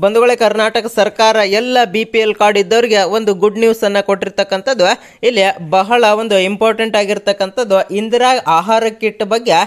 ಬಂಧುಗಳೇ, ಕರ್ನಾಟಕ ಸರ್ಕಾರ ಎಲ್ಲ ಬಿ ಪಿ ಎಲ್ ಕಾರ್ಡ್ ಇದ್ದವರಿಗೆ ಒಂದು ಗುಡ್ ನ್ಯೂಸ್ ಅನ್ನ ಕೊಟ್ಟಿರ್ತಕ್ಕಂಥದ್ದು, ಇಲ್ಲಿ ಬಹಳ ಒಂದು ಇಂಪಾರ್ಟೆಂಟ್ ಆಗಿರ್ತಕ್ಕಂಥದ್ದು. ಇಂದಿರಾ ಆಹಾರ ಕಿಟ್ ಬಗ್ಗೆ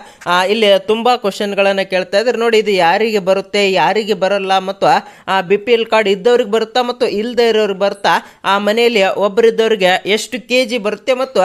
ಇಲ್ಲಿ ತುಂಬಾ ಕ್ವಶನ್ಗಳನ್ನು ಕೇಳ್ತಾ ಇದ್ದಾರೆ. ನೋಡಿ, ಇದು ಯಾರಿಗೆ ಬರುತ್ತೆ, ಯಾರಿಗೆ ಬರಲ್ಲ ಮತ್ತು, ಆ ಬಿ ಪಿ ಎಲ್ ಕಾರ್ಡ್ ಇದ್ದವ್ರಿಗೆ ಬರುತ್ತಾ ಮತ್ತು ಇಲ್ಲದೆ ಇರೋರಿಗೆ ಬರುತ್ತಾ ಆ, ಮನೆಯಲ್ಲಿ ಒಬ್ಬರಿದ್ದವ್ರಿಗೆ ಎಷ್ಟು ಕೆ ಜಿ ಬರುತ್ತೆ ಮತ್ತು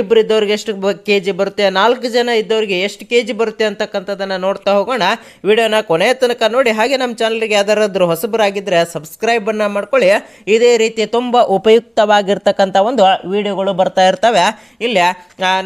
ಇದ್ದವ್ರಿಗೆ ಎಷ್ಟು ಕೆ ಜಿ ಬರುತ್ತೆ, ನಾಲ್ಕು ಜನ ಇದ್ದವ್ರಿಗೆ ಎಷ್ಟು ಕೆ ಜಿ ಬರುತ್ತೆ ಅಂತಕ್ಕಂಥದ್ದನ್ನು ನೋಡ್ತಾ ಹೋಗೋಣ. ವಿಡಿಯೋನ ಕೊನೆಯ ತನಕ ನೋಡಿ, ಹಾಗೆ ನಮ್ಮ ಚಾನಲ್ಗೆ ಯಾವ್ದಾರಾದ್ರೂ ಹೊಸಬರಾಗಿದ್ದರೆ ಸಬ್ಸ್ಕ್ರೈಬನ್ನು ಮಾಡ್ಕೊಳ್ಳಿ. ಇದೇ ರೀತಿ ತುಂಬ ಉಪಯುಕ್ತವಾಗಿರ್ತಕ್ಕಂಥ ಒಂದು ವಿಡಿಯೋಗಳು ಬರ್ತಾ ಇರ್ತವೆ. ಇಲ್ಲಿ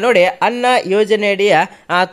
ನೋಡಿ, ಅನ್ನ ಯೋಜನೆಯಡಿಯ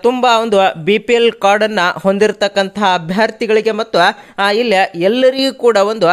ತುಂಬ ಒಂದು ಬಿ ಪಿ ಎಲ್ ಕಾರ್ಡನ್ನು ಹೊಂದಿರತಕ್ಕಂತಹ ಅಭ್ಯರ್ಥಿಗಳಿಗೆ ಮತ್ತು ಇಲ್ಲಿ ಎಲ್ಲರಿಗೂ ಕೂಡ ಒಂದು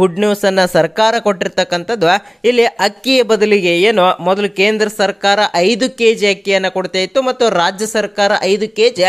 ಗುಡ್ ನ್ಯೂಸನ್ನು ಸರ್ಕಾರ ಕೊಟ್ಟಿರ್ತಕ್ಕಂಥದ್ದು. ಇಲ್ಲಿ ಅಕ್ಕಿಯ ಬದಲಿಗೆ ಏನು, ಮೊದಲು ಕೇಂದ್ರ ಸರ್ಕಾರ ಐದು ಕೆ ಜಿ ಅಕ್ಕಿಯನ್ನು ಕೊಡ್ತಾ ಇತ್ತು ಮತ್ತು ರಾಜ್ಯ ಸರ್ಕಾರ ಐದು ಕೆ ಜಿ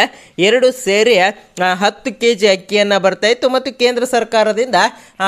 ಎರಡು ಸೇರಿ ಹತ್ತು ಕೆ ಜಿ ಅಕ್ಕಿಯನ್ನು ಬರ್ತಾ ಇತ್ತು ಮತ್ತು ಕೇಂದ್ರ ಸರ್ಕಾರದಿಂದ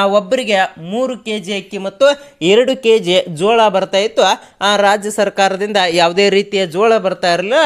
ಒಬ್ಬರಿಗೆ ಮೂರು ಕೆ ಜಿ ಅಕ್ಕಿ ಮತ್ತು ಎರಡು ಕೆ ಜಿ ಜೋಳ ಬರ್ತಾ ಇತ್ತು. ಆ, ರಾಜ್ಯ ಸರ್ಕಾರದಿಂದ ಯಾವುದೇ ರೀತಿಯ ಜೋಳ ಬರ್ತಾ ಇರಲಿಲ್ಲ.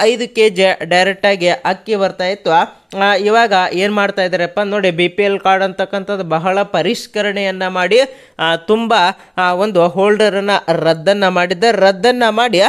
ಐದು ಕೆ ಜಿ ಡೈರೆಕ್ಟಾಗಿ ಅಕ್ಕಿ ಬರ್ತಾ ಇತ್ತು. ಇವಾಗ ಏನು ಮಾಡ್ತಾ ಇದ್ದಾರಪ್ಪ ನೋಡಿ ಬಿ ಪಿ ಎಲ್ ಕಾರ್ಡ್ ಅಂತಕ್ಕಂಥದ್ದು ಬಹಳ ಪರಿಷ್ಕರಣೆಯನ್ನು ಮಾಡಿ ತುಂಬ ಒಂದು ಹೋಲ್ಡರನ್ನು ರದ್ದನ್ನು ಮಾಡಿದ್ದೆ ರದ್ದನ್ನು ಮಾಡಿ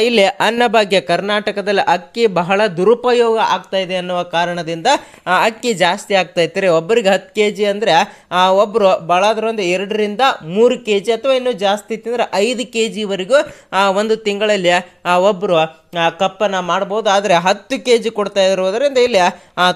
ಇಲ್ಲಿ ಅನ್ನಭಾಗ್ಯ ಕರ್ನಾಟಕದಲ್ಲಿ ಅಕ್ಕಿ ಬಹಳ ದುರುಪಯೋಗ ಆಗ್ತಾ ಇದೆ ಅನ್ನುವ ಕಾರಣದಿಂದ ಅಕ್ಕಿ ಜಾಸ್ತಿ ಆಗ್ತಾ ಇತ್ತು ಒಬ್ಬರಿಗೆ ಹತ್ತು ಕೆ ಜಿ ಅಂದರೆ ಒಬ್ಬರು ಭಾಳಾದ್ರೊಂದು ಎರಡರಿಂದ ಮೂರು ಕೆ ಜಿ ಅಥವಾ ಇನ್ನೂ ಜಾಸ್ತಿ ತಿಂದರೆ ಐದು ಕೆ ಜಿವರೆಗೂ ಒಂದು ತಿಂಗಳಲ್ಲಿ ಒಬ್ಬರು ಕಪ್ಪನ್ನು ಮಾಡ್ಬೋದು. ಆದರೆ ಹತ್ತು ಕೆ ಜಿ ಕೊಡ್ತಾ ಇರೋದರಿಂದ ಇಲ್ಲಿ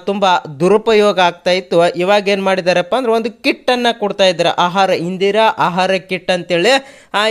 ತುಂಬ ದುರುಪಯೋಗ ಆಗ್ತಾ ಇತ್ತು. ಇವಾಗ ಏನು ಮಾಡಿದಾರಪ್ಪ ಅಂದ್ರೆ ಒಂದು ಕಿಟ್ಟನ್ನು ಕೊಡ್ತಾ ಇದ್ದಾರೆ. ಆಹಾರ, ಇಂದಿರಾ, ಆಹಾರ ಕಿಟ್ ಅಂತೇಳಿ.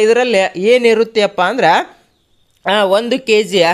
ಇದರಲ್ಲಿ ಏನಿರುತ್ತೆಪ್ಪ ಅಂದ್ರೆ ಒಂದು ಕೆ ಜಿಯ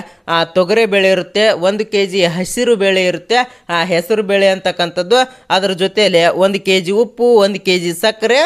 ತೊಗರಿ ಬೇಳೆ ಇರುತ್ತೆ, ಒಂದು ಕೆ ಜಿ ಹಸಿರು ಬೇಳೆ ಇರುತ್ತೆ, ಆ, ಹೆಸರು ಬೇಳೆ ಅಂತಕ್ಕಂಥದ್ದು. ಅದರ ಜೊತೆಯಲ್ಲಿ ಒಂದು ಕೆ ಜಿ ಉಪ್ಪು, ಒಂದು ಕೆ ಜಿ ಸಕ್ಕರೆ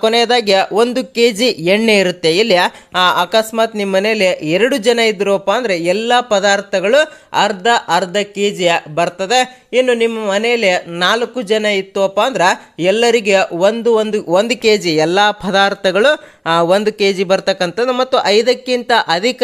ಕೊನೆಯದಾಗಿ ಒಂದು ಕೆ ಜಿ ಎಣ್ಣೆ ಇರುತ್ತೆ. ಇಲ್ಲಿ ಅಕಸ್ಮಾತ್ ನಿಮ್ಮ ಮನೇಲಿ ಎರಡು ಜನ ಇದ್ರಪ್ಪ ಅಂದರೆ ಎಲ್ಲ ಪದಾರ್ಥಗಳು ಅರ್ಧ ಅರ್ಧ ಕೆ ಜಿಯ ಬರ್ತದೆ. ಇನ್ನು ನಿಮ್ಮ ಮನೆಯಲ್ಲಿ ನಾಲ್ಕು ಜನ ಇತ್ತಪ್ಪ ಅಂದ್ರೆ ಎಲ್ಲರಿಗೆ ಒಂದು ಒಂದು ಒಂದು ಕೆ ಜಿ ಎಲ್ಲ ಪದಾರ್ಥಗಳು ಒಂದು ಕೆ ಜಿ ಬರ್ತಕ್ಕಂಥದ್ದು. ಮತ್ತು ಐದಕ್ಕಿಂತ ಅಧಿಕ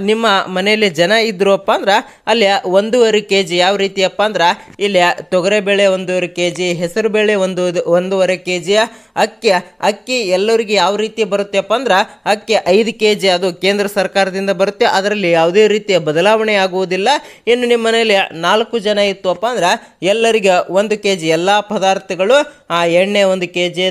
ನಿಮ್ಮ ಮನೆಯಲ್ಲಿ ಜನ ಇದ್ರಪ್ಪ ಅಂದ್ರೆ ಅಲ್ಲಿ ಒಂದೂವರೆ ಕೆ ಜಿ ಯಾವ ರೀತಿಯಪ್ಪ ಅಂದ್ರೆ ಇಲ್ಲಿ ತೊಗರೆಬೇಳೆ ಒಂದೂವರೆ ಕೆ ಜಿ ಹೆಸರುಬೇಳೆ ಒಂದು, ಒಂದೂವರೆ ಕೆ ಜಿಯ ಅಕ್ಕಿ ಅಕ್ಕಿ ಎಲ್ಲರಿಗೆ ಯಾವ ರೀತಿ ಬರುತ್ತೆಪ್ಪ ಅಂದ್ರೆ ಅಕ್ಕಿ ಐದು ಕೆ ಜಿ ಅದು ಕೇಂದ್ರ ಸರ್ಕಾರದಿಂದ ಬರುತ್ತೆ. ಅದರಲ್ಲಿ ಯಾವುದೇ ರೀತಿಯ ಬದಲಾವಣೆ ಆಗುವುದಿಲ್ಲ. ಇನ್ನು ನಿಮ್ಮ ಮನೆಯಲ್ಲಿ ನಾಲ್ಕು ಜನ ಇತ್ತುಪ್ಪ ಅಂದ್ರೆ ಎಲ್ಲರಿಗೆ ಒಂದು ಕೆ ಜಿ ಎಲ್ಲ ಪದಾರ್ಥಗಳು, ಆ, ಎಣ್ಣೆ ಒಂದು ಕೆ ಜಿ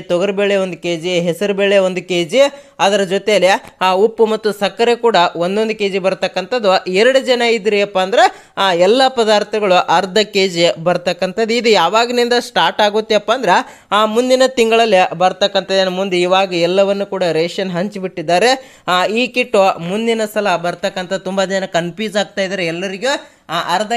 ತೊಗರಿಬೇಳೆ ಒಂದು ಕೆ ಜಿ ಹೆಸರುಬೇಳೆ ಒಂದು ಕೆ ಜಿ ಅದರ ಜೊತೆಯಲ್ಲಿ, ಆ, ಉಪ್ಪು ಮತ್ತು ಸಕ್ಕರೆ ಕೂಡ ಒಂದೊಂದು ಕೆ ಜಿ ಬರ್ತಕ್ಕಂಥದ್ದು ಎರಡು ಜನ ಇದ್ರಿಯಪ್ಪ ಅಂದ್ರೆ ಆ ಎಲ್ಲ ಪದಾರ್ಥಗಳು ಅರ್ಧ ಕೆ ಜಿ ಬರ್ತಕ್ಕಂಥದ್ದು. ಇದು ಯಾವಾಗಿನಿಂದ ಸ್ಟಾರ್ಟ್ ಆಗುತ್ತೆಪ್ಪ ಅಂದ್ರೆ ಆ ಮುಂದಿನ ತಿಂಗಳಲ್ಲಿ ಬರ್ತಕ್ಕಂಥದ್ದು ಮುಂದೆ ಇವಾಗ ಎಲ್ಲವನ್ನು ಕೂಡ ರೇಷನ್ ಹಂಚಿಬಿಟ್ಟಿದ್ದಾರೆ. ಆ, ಈ ಕಿಟ್ಟು ಮುಂದಿನ ಸಲ ಬರ್ತಕ್ಕಂಥ ತುಂಬ ಜನ ಕನ್ಫ್ಯೂಸ್ ಆಗ್ತಾ ಇದ್ದಾರೆ. ಎಲ್ಲರಿಗೂ ಆ, ಅರ್ಧ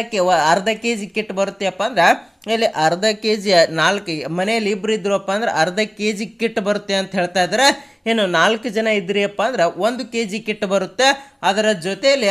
ಕೆ ವ- ಅರ್ಧ ಕೆ ಜಿ ಕಿಟ್ ಬರುತ್ತೆಪ್ಪ ಅಂದ್ರೆ ಇಲ್ಲಿ ಅರ್ಧ ಕೆ ಜಿ ನಾಲ್ಕು ಮನೇಲಿ ಇಬ್ರು ಇದ್ರಪ್ಪ ಅಂದ್ರೆ ಅರ್ಧ ಕೆ ಜಿ ಕಿಟ್ ಬರುತ್ತೆ ಅಂತ ಹೇಳ್ತಾ ಇದ್ದಾರೆ ಏನು ನಾಲ್ಕು ಜನ ಇದ್ರಿಯಪ್ಪ ಅಂದ್ರೆ ಒಂದು ಕೆ ಜಿ ಕಿಟ್ ಬರುತ್ತೆ. ಅದರ ಜೊತೆಯಲ್ಲಿ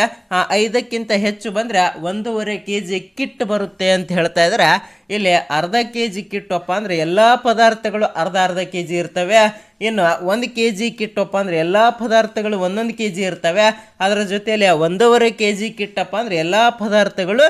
ಐದಕ್ಕಿಂತ ಹೆಚ್ಚು ಬಂದರೆ ಒಂದೂವರೆ ಕೆ ಜಿ ಕಿಟ್ ಬರುತ್ತೆ ಅಂತ ಹೇಳ್ತಾ ಇದ್ರೆ. ಇಲ್ಲಿ ಅರ್ಧ ಕೆ ಜಿ ಕಿಟ್ಟಪ್ಪ ಅಂದರೆ ಎಲ್ಲ ಪದಾರ್ಥಗಳು ಅರ್ಧ ಅರ್ಧ ಕೆ ಜಿ ಇರ್ತವೆ. ಇನ್ನು ಒಂದು ಕೆ ಜಿ ಕಿಟ್ಟಪ್ಪ ಅಂದರೆ ಎಲ್ಲ ಪದಾರ್ಥಗಳು ಒಂದೊಂದು ಕೆ ಜಿ ಇರ್ತವೆ. ಅದರ ಜೊತೆಯಲ್ಲಿ ಒಂದೂವರೆ ಕೆ ಜಿ ಕಿಟ್ಟಪ್ಪ ಅಂದರೆ ಎಲ್ಲ ಪದಾರ್ಥಗಳು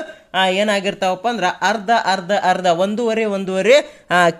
ಏನಾಗಿರ್ತಾವಪ್ಪ ಅಂದ್ರೆ ಅರ್ಧ ಅರ್ಧ ಅರ್ಧ, ಒಂದೂವರೆ ಒಂದೂವರೆ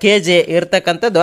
ಕೆ ಜಿ ಇರ್ತಕ್ಕಂಥದ್ದು.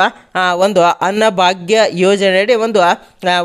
ಒಂದು ಅನ್ನಭಾಗ್ಯ ಯೋಜನೆಯಡಿ ಒಂದು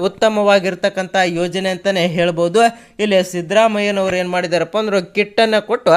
ಉತ್ತಮವಾಗಿರ್ತಕ್ಕಂಥ ಯೋಜನೆ ಅಂತಲೇ ಹೇಳ್ಬೋದು. ಇಲ್ಲಿ ಸಿದ್ದರಾಮಯ್ಯನವ್ರು ಏನು ಮಾಡಿದಾರಪ್ಪ ಅಂದ್ರೆ ಕಿಟ್ಟನ್ನು ಕೊಟ್ಟು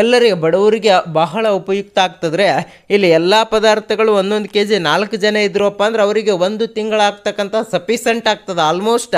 ಎಲ್ಲರಿಗೆ, ಬಡವರಿಗೆ ಬಹಳ ಉಪಯುಕ್ತ ಆಗ್ತದ್ರೆ, ಇಲ್ಲಿ ಎಲ್ಲ ಪದಾರ್ಥಗಳು ಒಂದೊಂದು ಕೆ ಜಿ ನಾಲ್ಕು ಜನ ಇದ್ರಪ್ಪ ಅಂದ್ರೆ ಅವರಿಗೆ ಒಂದು ತಿಂಗಳಾಗ್ತಕ್ಕಂಥ ಸಫಿಸೆಂಟ್ ಆಗ್ತದೆ. ಆಲ್ಮೋಸ್ಟ್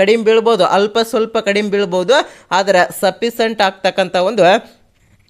ಕಡಿಮೆ ಬೀಳ್ಬೋದು. ಅಲ್ಪ ಸ್ವಲ್ಪ ಕಡಿಮೆ ಬೀಳ್ಬೋದು. ಆದರೆ ಸಫಿಸೆಂಟ್ ಆಗ್ತಕ್ಕಂಥ ಒಂದು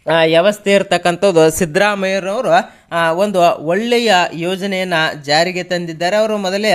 ವ್ಯವಸ್ಥೆ ಇರ್ತಕ್ಕಂಥದ್ದು ಸಿದ್ದರಾಮಯ್ಯರವರು ಒಂದು ಒಳ್ಳೆಯ ಯೋಜನೆಯನ್ನು ಜಾರಿಗೆ ತಂದಿದ್ದಾರೆ. ಅವರು ಮೊದಲೇ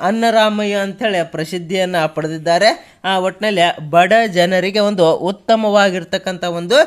ಅನ್ನರಾಮಯ್ಯ ಅಂಥೇಳಿ ಪ್ರಸಿದ್ಧಿಯನ್ನು ಪಡೆದಿದ್ದಾರೆ. ಆ, ಒಟ್ಟಿನಲ್ಲಿ ಬಡ ಜನರಿಗೆ ಒಂದು ಉತ್ತಮವಾಗಿರ್ತಕ್ಕಂಥ ಒಂದು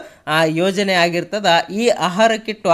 ಯೋಜನೆ ಆಗಿರ್ತದ. ಈ ಆಹಾರ ಕಿಟ್ಟು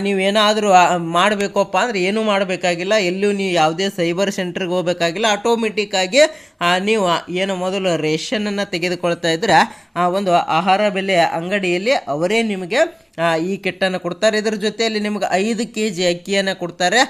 ನೀವೇನಾದರೂ ಮಾಡಬೇಕಪ್ಪ ಅಂದರೆ ಏನೂ ಮಾಡಬೇಕಾಗಿಲ್ಲ. ಎಲ್ಲೂ ನೀವು ಯಾವುದೇ ಸೈಬರ್ ಸೆಂಟ್ರಿಗೆ ಹೋಗಬೇಕಾಗಿಲ್ಲ. ಆಟೋಮೆಟಿಕ್ಕಾಗಿ ನೀವು ಏನು ಮೊದಲು ರೇಷನನ್ನು ತೆಗೆದುಕೊಳ್ತಾ ಇದ್ದರೆ ಆ ಒಂದು ಆಹಾರ ಬೆಲೆ ಅಂಗಡಿಯಲ್ಲಿ ಅವರೇ ನಿಮಗೆ ಈ ಕಿಟ್ಟನ್ನು ಕೊಡ್ತಾರೆ. ಇದರ ಜೊತೆಯಲ್ಲಿ ನಿಮ್ಗೆ ಐದು ಕೆ ಜಿ ಅಕ್ಕಿಯನ್ನು ಕೊಡ್ತಾರೆ.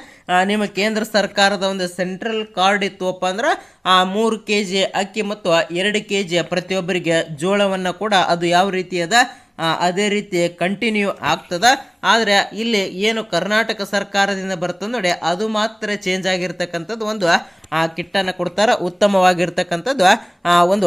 ನಿಮ್ಮ ಕೇಂದ್ರ ಸರ್ಕಾರದ ಒಂದು ಸೆಂಟ್ರಲ್ ಕಾರ್ಡ್ ಇತ್ತುವಪ್ಪ ಅಂದ್ರೆ, ಆ, ಮೂರು ಕೆ ಜಿ ಅಕ್ಕಿ ಮತ್ತು ಎರಡು ಕೆ ಜಿ ಪ್ರತಿಯೊಬ್ಬರಿಗೆ ಜೋಳವನ್ನು ಕೂಡ ಅದು ಯಾವ ರೀತಿ ಅದ ಅದೇ ರೀತಿ ಕಂಟಿನ್ಯೂ ಆಗ್ತದ. ಆದರೆ ಇಲ್ಲಿ ಏನು ಕರ್ನಾಟಕ ಸರ್ಕಾರದಿಂದ ಬರ್ತದೆ ನೋಡಿ, ಅದು ಮಾತ್ರ ಚೇಂಜ್ ಆಗಿರ್ತಕ್ಕಂಥದ್ದು ಒಂದು ಆ ಕಿಟ್ಟನ್ನು ಕೊಡ್ತಾರೆ. ಉತ್ತಮವಾಗಿರ್ತಕ್ಕಂಥದ್ದು, ಆ ಒಂದು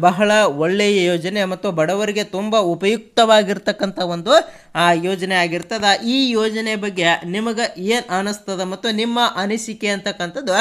ಬಹಳ ಒಳ್ಳೆಯ ಯೋಜನೆ ಮತ್ತು ಬಡವರಿಗೆ ತುಂಬ ಉಪಯುಕ್ತವಾಗಿರ್ತಕ್ಕಂಥ ಒಂದು, ಆ, ಯೋಜನೆ ಆಗಿರ್ತದೆ. ಈ ಯೋಜನೆ ಬಗ್ಗೆ ನಿಮಗೆ ಏನು ಅನಿಸ್ತದ ಮತ್ತು ನಿಮ್ಮ ಅನಿಸಿಕೆ ಅಂತಕ್ಕಂಥದ್ದು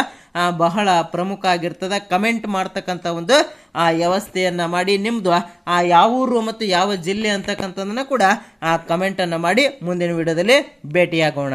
ಬಹಳ ಪ್ರಮುಖ ಆಗಿರ್ತದೆ. ಕಮೆಂಟ್ ಮಾಡ್ತಕ್ಕಂಥ ಒಂದು, ಆ, ವ್ಯವಸ್ಥೆಯನ್ನು ಮಾಡಿ. ನಿಮ್ಮದು ಆ, ಯಾವ ಊರು ಮತ್ತು ಯಾವ ಜಿಲ್ಲೆ ಅಂತಕ್ಕಂಥದ್ದನ್ನು ಕೂಡ, ಆ, ಕಮೆಂಟನ್ನು ಮಾಡಿ ಮುಂದಿನ ವಿಡಿಯೋದಲ್ಲಿ ಭೇಟಿಯಾಗೋಣ.